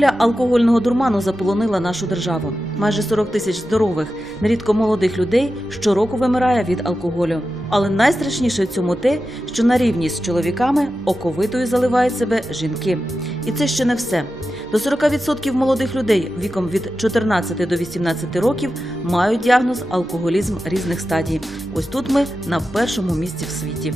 Хвиля алкогольного дурману заполонила нашу державу. Майже 40 тисяч здорових, нерідко молодих людей щороку вимирає від алкоголю. Але найстрашніше в цьому те, що на рівні з чоловіками оковитою заливають себе жінки. І це ще не все. До 40% молодих людей віком від 14 до 18 років мають діагноз алкоголізм різних стадій. Ось тут ми на першому місці в світі.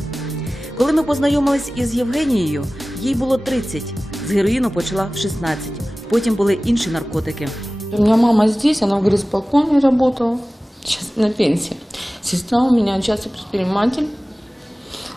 Коли ми познайомились із Євгенією, їй було 30, з героїну почала в 16. Потім були інші наркотики. У меня мама здесь, она в горисполкоме работала, сейчас на пенсии. Сестра у меня частный предприниматель.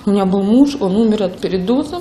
У меня был муж, он умер от передоза.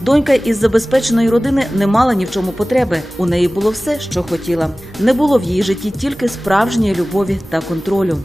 Донька із забезпеченої родини не мала ні в чому потреби. У неї було все, що хотіла. Не було в її житті тільки справжньої любові та контролю.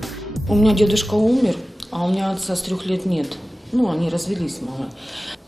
У меня дедушка умер, а у меня отца с трех лет нет. Ну, они развелись с мамой.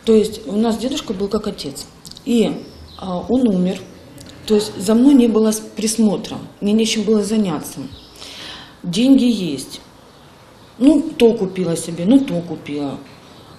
То есть у нас дедушка был как отец. И а, он умер. То есть за мной не было с- присмотра. Мне нечем было заняться. Деньги есть. Ну, то купила себе, ну, то купила.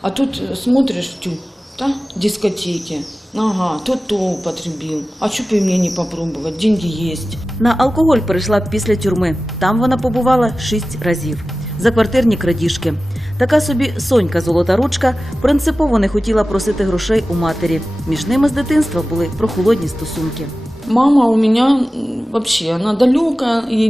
А тут э, смотришь, тю, да, дискотеки. Ага, то то употребил. А что бы и мне не попробовать? Деньги есть. На алкоголь перейшла після тюрми. Там вона побувала шість разів. За квартирні крадіжки. Така собі Сонька золота ручка принципово не хотіла просити грошей у матері. Між ними з дитинства були прохолодні стосунки. Мама у меня вообще, она далекая, ей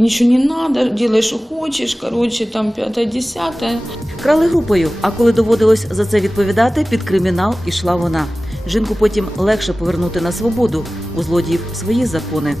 ничего не надо, делай, что хочешь, короче, там пятое, десятое. Крали групою, а коли доводилось за це відповідати, під кримінал ішла вона. Жінку потім легше повернути на свободу. У злодіїв свої закони.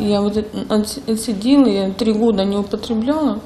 Я вот отсидела, я три года не употребляла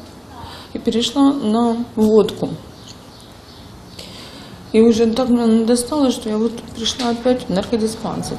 и перешла на водку. И уже так мне достало, что я вот пришла опять в наркодиспансер.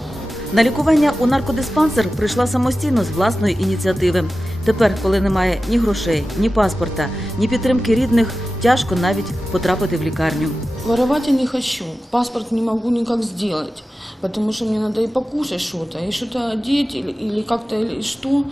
На лікування у наркодиспансер прийшла самостійно з власної ініціативи. Тепер, коли немає ні грошей, ні паспорта, ні підтримки рідних, тяжко навіть потрапити в лікарню. Воровать я не хочу, паспорт не могу никак сделать, потому что мне надо и покушать что-то, и что-то одеть, или, или как-то, или что.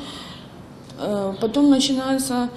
Э, Потом начинаются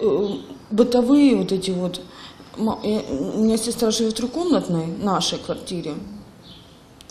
э, бытовые вот эти вот. Ма- я- У меня сестра живет в трехкомнатной, нашей квартире.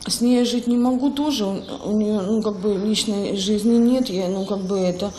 С ней я жить не могу тоже, у у нее, ну, как бы, личной жизни нет, я, ну, как бы, это,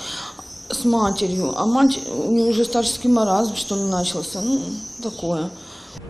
с матерью. А мать, у нее уже старческий маразм, что ли, начался, ну, такое.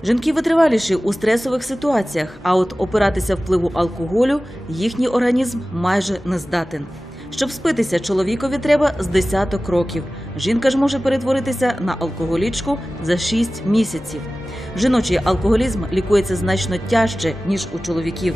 Жінки витриваліші у стресових ситуаціях, а от опиратися впливу алкоголю їхній організм майже не здатен. Щоб спитися, чоловікові треба з десяток років. Жінка ж може перетворитися на алкоголічку за 6 місяців. Жіночий алкоголізм лікується значно тяжче, ніж у чоловіків.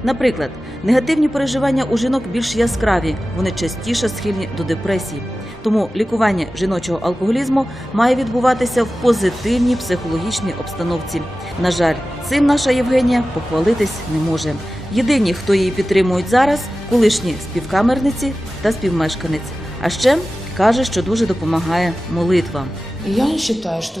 Наприклад, негативні переживання у жінок більш яскраві, вони частіше схильні до депресії. Тому лікування жіночого алкоголізму має відбуватися в позитивній психологічній обстановці. На жаль, цим наша Євгенія похвалитись не може. Єдині, хто її підтримують зараз, колишні співкамерниці та співмешканець. А ще каже, що дуже допомагає молитва. И я считаю, что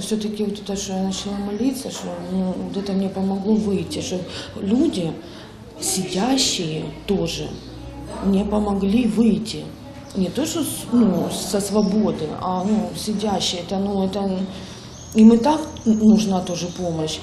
все-таки вот это, что я начала молиться, что ну, вот это мне помогло выйти, что люди, сидящие тоже, мне помогли выйти. Не то, что с- ну, со свободы, а ну, сидящие, это, ну, это, им и так нужна тоже помощь.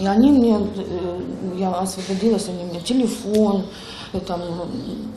И они мне, э, я освободилась, они мне телефон, э, там,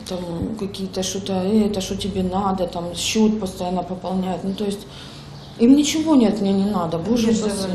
там какие-то что-то, «Э, это что тебе надо, там счет постоянно пополняют. Ну, то есть им ничего не от меня не надо, боже упаси.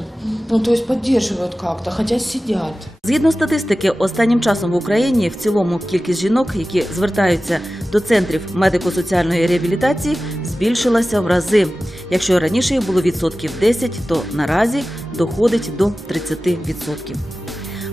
Ну, то есть поддерживают как-то, хотя сидят. Згідно статистики, останнім часом в Україні в цілому кількість жінок, які звертаються до центрів медико-соціальної реабілітації, збільшилася в рази. Якщо раніше їх було відсотків 10, то наразі доходить до 30%.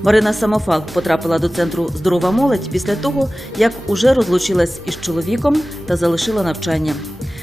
Марина Самофал потрапила до центру Здорова молодь після того, як уже розлучилась із чоловіком та залишила навчання.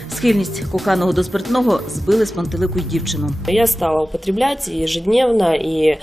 Схильність коханого до спиртного збили з пантелику й дівчину. Я стала употреблять и ежедневно и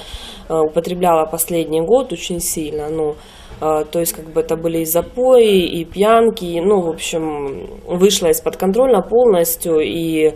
э, употребляла последний год очень сильно. Ну, э, то есть как бы это были и запои, и пьянки. Ну, в общем, вышла из-под контроля полностью. И э,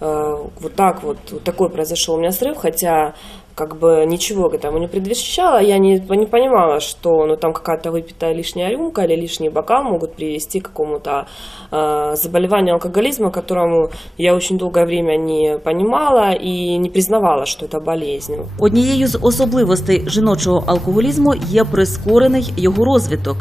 вот так вот, вот такой произошел у меня срыв. Хотя как бы ничего к этому не предвещало. Я не, не понимала, что ну, там какая-то выпитая лишняя рюмка или лишний бокал могут привести к какому-то э, заболеванию алкоголизма, которому я очень долгое время не понимала и не признавала, что это болезнь. Однією з особливостей жіночого алкоголізму є прискорений його розвиток,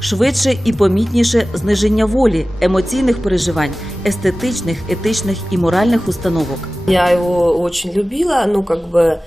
швидше і помітніше зниження волі, емоційних переживань, естетичних, етичних і моральних установок. Я его очень любила, ну, как бы,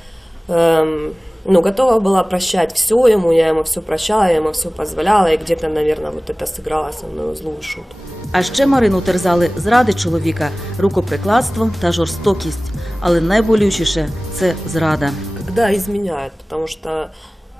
эм, ну, готова была прощать все ему, я ему все прощала, я ему все позволяла, и где-то, наверное, вот это сыграло со мной злую шутку. А ще Марину терзали зради чоловіка, рукоприкладство та жорстокість. Але найболючіше це зрада. Когда изменяют, потому что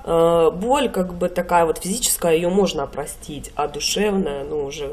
э, боль, как бы такая вот физическая, ее можно простить, а душевная, ну, уже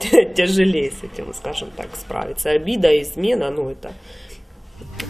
тяжелее с этим, скажем так, справиться. Обида, измена, ну, это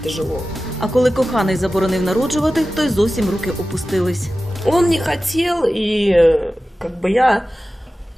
тяжело. А коли коханий заборонив народжувати, то й зовсім руки опустились. Он не хотел, и э, как бы я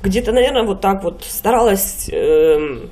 где-то, наверное, вот так вот старалась эм,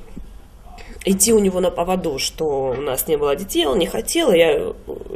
идти у него на поводу, что у нас не было детей, он не хотел, и я э,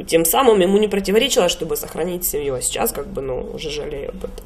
тем самым ему не противоречила, чтобы сохранить семью. А сейчас как бы, ну, уже жалею об этом.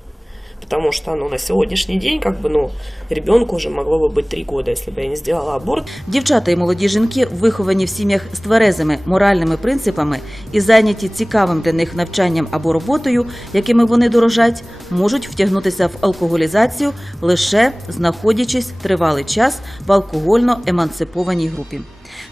Потому что, ну, на сегодняшний день, как бы, ну, ребенку уже могло бы быть три года, если бы я не сделала аборт. Дівчата і молоді жінки, виховані в сім'ях з тверезими моральними принципами і зайняті цікавим для них навчанням або роботою, якими вони дорожать, можуть втягнутися в алкоголізацію лише знаходячись тривалий час в алкогольно-емансипованій групі.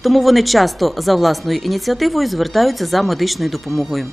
Тому вони часто за власною ініціативою звертаються за медичною допомогою.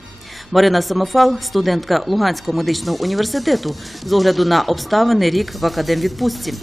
Марина Самофал, студентка Луганського медичного університету, з огляду на обставини рік в академвідпустці.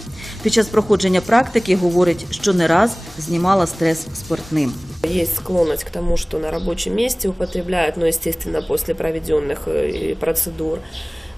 Під час проходження практики говорить, що не раз знімала стрес спиртним. Есть склонность к тому, что на рабочем месте употребляют, но, естественно, после проведенных э, процедур.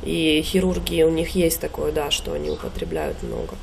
И хирургии у них есть такое, да, что они употребляют много.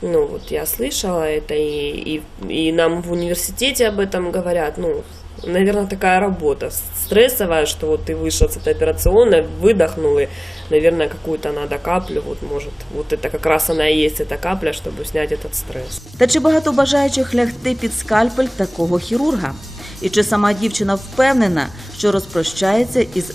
Ну, вот я слышала это, и, и, и нам в университете об этом говорят. Ну, наверное, такая работа стрессовая, что вот ты вышел с этой операционной, выдохнул, и, наверное, какую-то надо каплю, вот может, вот это как раз она и есть эта капля, чтобы снять этот стресс. Та чи багато бажаючих лягти під скальпель такого хірурга? І чи сама дівчина впевнена, що розпрощається із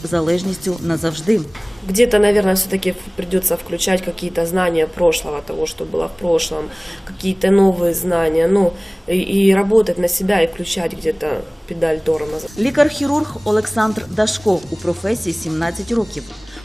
залежністю назавжди? Где-то, наверное, все-таки придется включать какие-то знания прошлого, того, что было в прошлом, какие-то новые знания, ну, и, и работать на себя и включать где-то педаль тормоза. Лікар-хірург Олександр Дашко у професії 17 років.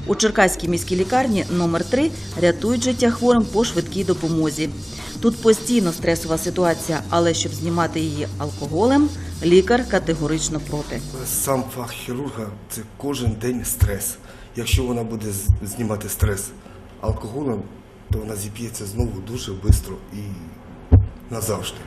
У Черкаській міській лікарні номер 3 рятують життя хворим по швидкій допомозі. Тут постійно стресова ситуація, але щоб знімати її алкоголем, лікар категорично проти. Сам фах хірурга це кожен день стрес. Якщо вона буде знімати стрес алкоголем, то вона зіп'ється знову дуже швидко і назавжди.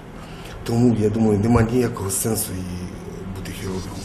Тому я думаю, немає ніякого сенсу їй бути хірургом.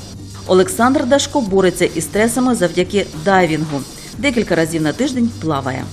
Олександр Дашко бореться із стресами завдяки дайвінгу. Декілька разів на тиждень плаває.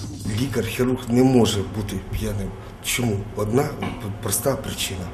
Лікар-хірург не може бути п'яним. Чому? Одна проста причина.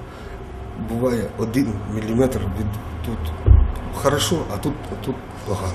Буває один міліметр від тут хорошо, а тут, а тут погано.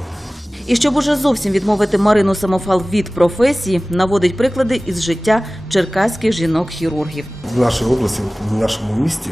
І щоб уже зовсім відмовити Марину Самофал від професії, наводить приклади із життя черкаських жінок-хірургів. В нашій області, в нашому місті,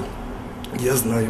я знаю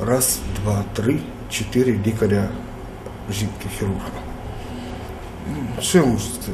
раз, два, три, чотири лікаря жінки-хірурга. Ну, Що я можу сказати?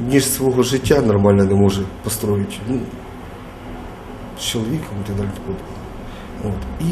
Ніж свого життя нормально не може построїти. Ну, з чоловіком і так далі. От. І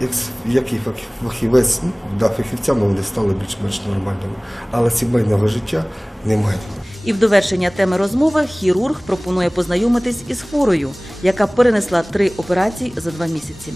як, як і фахівець, ну, да, фахівцями вони стали більш-менш нормальними, але сімейного життя немає. І в довершення теми розмови хірург пропонує познайомитись із хворою, яка перенесла три операції за два місяці.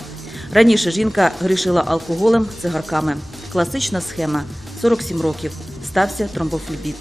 Раніше жінка грішила алкоголем, цигарками. Класична схема 47 років. Стався тромбофлебіт.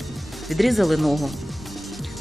Відрізали ногу.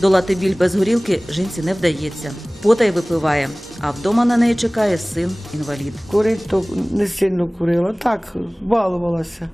Долати біль без горілки жінці не вдається. Потай випиває, а вдома на неї чекає син інвалід. Курить то не сильно курила, так, балувалася.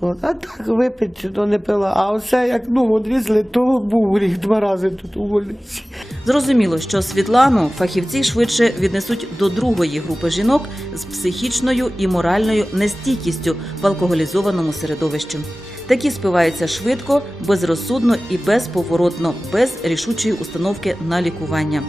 От, а так випити, то не пила. А оце як ну, відрізали, то був гріх два рази тут у вулиці. Зрозуміло, що Світлану фахівці швидше віднесуть до другої групи жінок з психічною і моральною нестійкістю в алкоголізованому середовищі. Такі спиваються швидко, безрозсудно і безповоротно, без рішучої установки на лікування.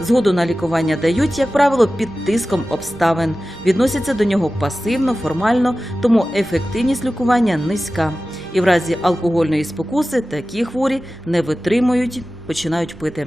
Згоду на лікування дають, як правило, під тиском обставин. Відносяться до нього пасивно, формально, тому ефективність лікування низька. І в разі алкогольної спокуси такі хворі не витримують, починають пити.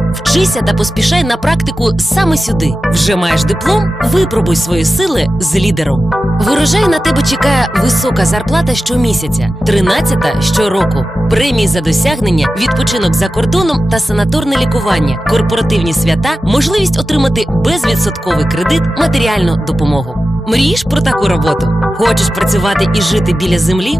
Вчися та поспішай на практику саме сюди. Вже маєш диплом? Випробуй свої сили з лідером. В урожаї на тебе чекає висока зарплата щомісяця, 13-та щороку. Премії за досягнення, відпочинок за кордоном та санаторне лікування, корпоративні свята, можливість отримати безвідсотковий кредит, матеріальну допомогу. Мрієш про таку роботу? Хочеш працювати і жити біля землі?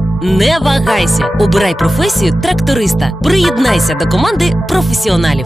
Не вагайся! Обирай професію тракториста. Приєднайся до команди професіоналів.